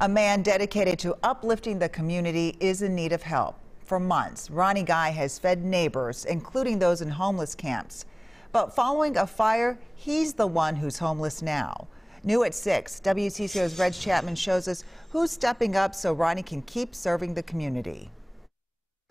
A man dedicated to uplifting the community is in need of help. For months, Ronnie Guy has fed neighbors, including those in homeless camps. But following a fire, he's the one who's homeless now. New at 6, WCCO's Reg Chapman shows us who's stepping up so Ronnie can keep serving the community.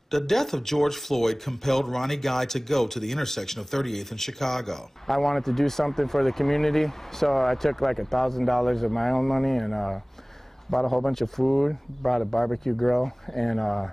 The death of George Floyd compelled Ronnie Guy to go to the intersection of 38th and Chicago. I wanted to do something for the community, so I took like a $1,000 of my own money and uh, bought a whole bunch of food, brought a barbecue grill, and uh,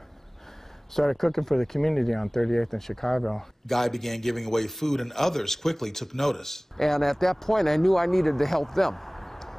started cooking for the community on 38th and Chicago. Guy began giving away food, and others quickly took notice. And at that point, I knew I needed to help them.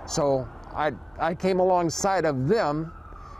So I, I came alongside of them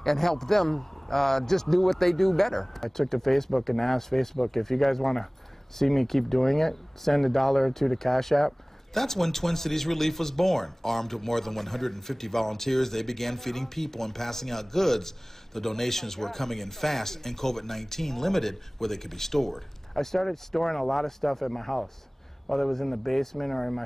and helped them uh, just do what they do better. I took to Facebook and asked Facebook if you guys want to see me keep doing it, send a dollar or two to Cash App. That's when Twin Cities Relief was born. Armed with more than 150 volunteers, they began feeding people and passing out goods. The donations were coming in fast, and COVID 19 limited where they could be stored. I started storing a lot of stuff at my house, whether it was in the basement or in my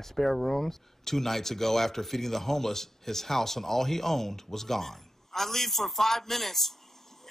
spare rooms. Two nights ago, after feeding the homeless, his house and all he owned was gone. I leave for five minutes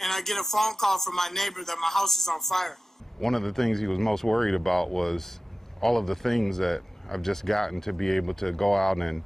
and I get a phone call from my neighbor that my house is on fire. One of the things he was most worried about was all of the things that I've just gotten to be able to go out and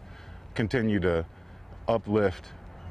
continue to uplift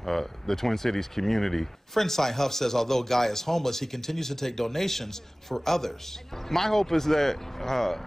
uh, the Twin Cities community. Friend Cy Huff says although Guy is homeless, he continues to take donations for others. My hope is that uh,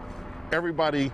everybody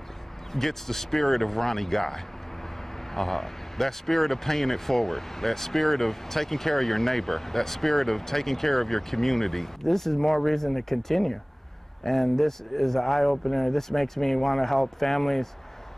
gets the spirit of Ronnie Guy. Uh, that spirit of paying it forward, that spirit of taking care of your neighbor, that spirit of taking care of your community. This is more reason to continue. And this is an eye opener. This makes me want to help families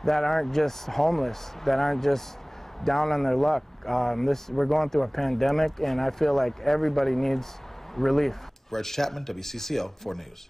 that aren't just homeless, that aren't just down on their luck. Um, this we're going through a pandemic, and I feel like everybody needs relief. Reg Chapman, WCCO 4 News.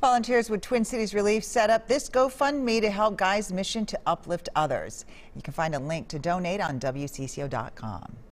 Volunteers with Twin Cities Relief set up this GoFundMe to help Guy's mission to uplift others. You can find a link to donate on WCCO.com.